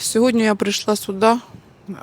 Сьогодні я прийшла сюди,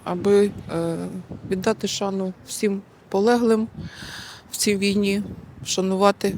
аби е, віддати шану всім полеглим в цій війні, вшанувати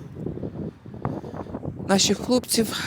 наших хлопців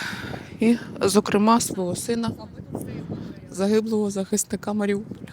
і, зокрема, свого сина, загиблого захисника Маріуполя.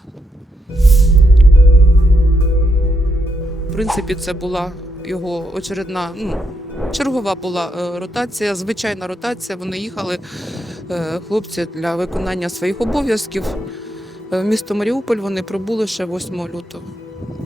В принципі, це була його очередна, ну, чергова була е, ротація, звичайна ротація. Вони їхали, хлопці, для виконання своїх обов'язків. Е, місто Маріуполь вони прибули ще 8 лютого.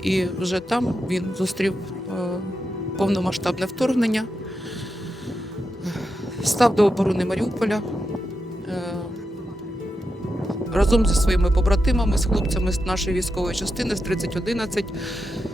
І вже там він зустрів е, повномасштабне вторгнення, став до оборони Маріуполя. е, Разом зі своїми побратимами, з хлопцями з нашої військової частини з 3011,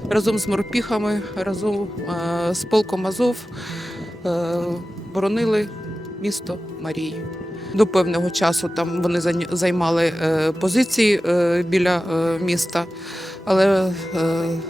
разом з морпіхами, разом е, з полком Азов е, боронили місто Марії. До певного часу там вони займали е, позиції е, біля е, міста, але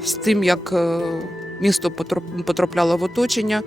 з тим, як місто потрапляло в оточення,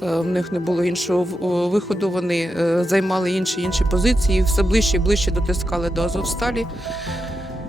в них не було іншого виходу. Вони займали інші інші позиції, все ближче і ближче дотискали до Азовсталі.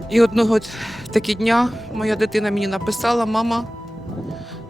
І одного таки дня моя дитина мені написала: мама,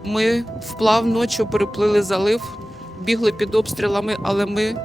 ми вплав ночі переплили залив, бігли під обстрілами, але ми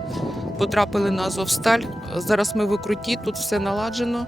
потрапили на Азовсталь. Зараз ми в укрутті, тут все наладжено,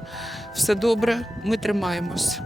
все добре, ми тримаємось.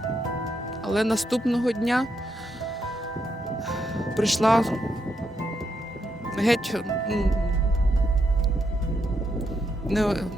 Але наступного дня прийшла геть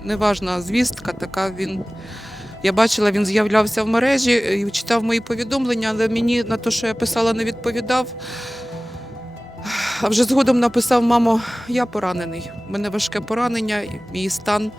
неважна звістка, така він. Я бачила, він з'являвся в мережі і читав мої повідомлення, але мені на те, що я писала, не відповідав. А вже згодом написав: мамо, я поранений. У мене важке поранення, мій стан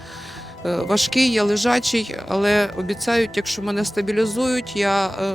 е, важкий, я лежачий, але обіцяють, якщо мене стабілізують, я, е,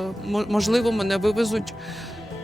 можливо, мене вивезуть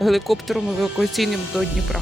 гелікоптером евакуаційним до Дніпра.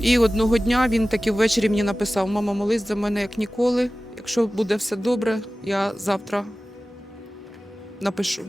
І одного дня він таки ввечері мені написав: Мама, молись за мене як ніколи. Якщо буде все добре, я завтра напишу.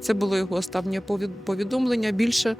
Це було його останнє повідомлення. Більше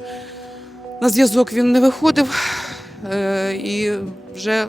на зв'язок він не виходив. Е, І вже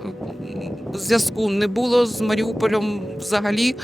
зв'язку не було з Маріуполем взагалі.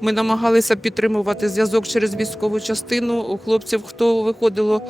Ми намагалися підтримувати зв'язок через військову частину. У хлопців, хто виходило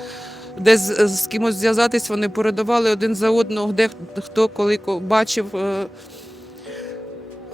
десь з- кимось зв'язатись, вони передавали один за одного, де хто коли бачив. Е,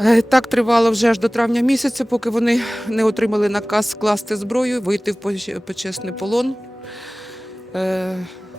Е, Так тривало вже аж до травня місяця, поки вони не отримали наказ скласти зброю, вийти в почесний полон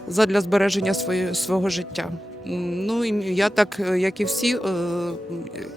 задля збереження своє, свого життя. Ну і я так, е, як і всі е,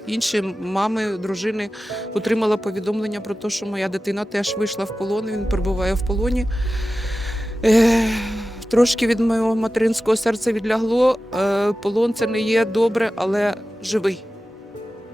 інші мами, дружини, отримала повідомлення про те, що моя дитина теж вийшла в полон, він перебуває в полоні. Е, Трошки від моєго материнського серця відлягло. Полон це не є добре, але живий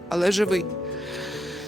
але живий.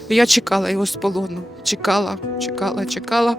Я чекала його з полону. Чекала, чекала, чекала.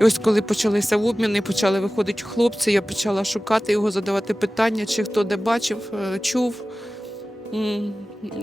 І ось коли почалися обміни, почали виходити хлопці, я почала шукати його, задавати питання, чи хто де бачив, е, чув.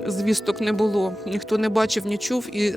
Звісток не було. Ніхто не бачив, не чув. І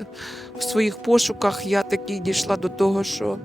в своїх пошуках я таки дійшла до того, що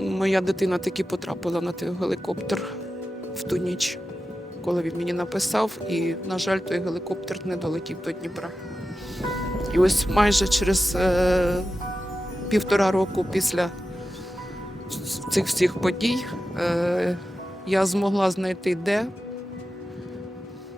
моя дитина таки потрапила на той гелікоптер в ту ніч коли він мені написав, і, на жаль, той гелікоптер не долетів до Дніпра. І ось майже через е, півтора року після цих всіх подій е, я змогла знайти, де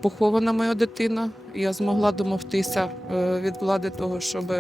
похована моя дитина. Я змогла домогтися е, від влади того, щоб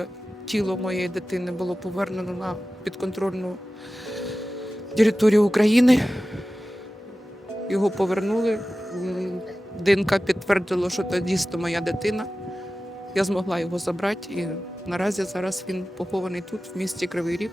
тіло моєї дитини було повернено на підконтрольну територію України. Його повернули. М, ДНК підтвердило, що це дійсно моя дитина. Я змогла його забрати, і наразі зараз він похований тут, в місті Кривий Ріг.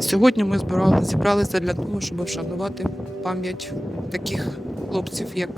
Сьогодні ми збирали, зібралися для того, щоб вшанувати пам'ять таких хлопців, як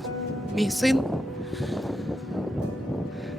мій син,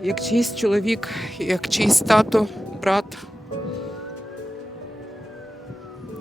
як чийсь чоловік, як чийсь тато, брат.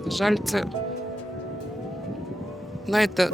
Жаль, це знаєте,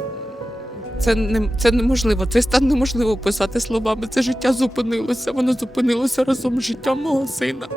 це, не, це неможливо. Цей стан неможливо описати словами. Це життя зупинилося. Воно зупинилося разом з життям мого сина.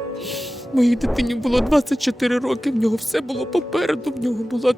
Моїй дитині було 24 роки, в нього все було попереду, в нього була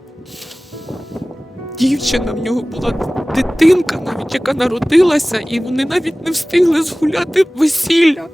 дівчина, в нього була дитинка, навіть яка народилася, і вони навіть не встигли згуляти весілля.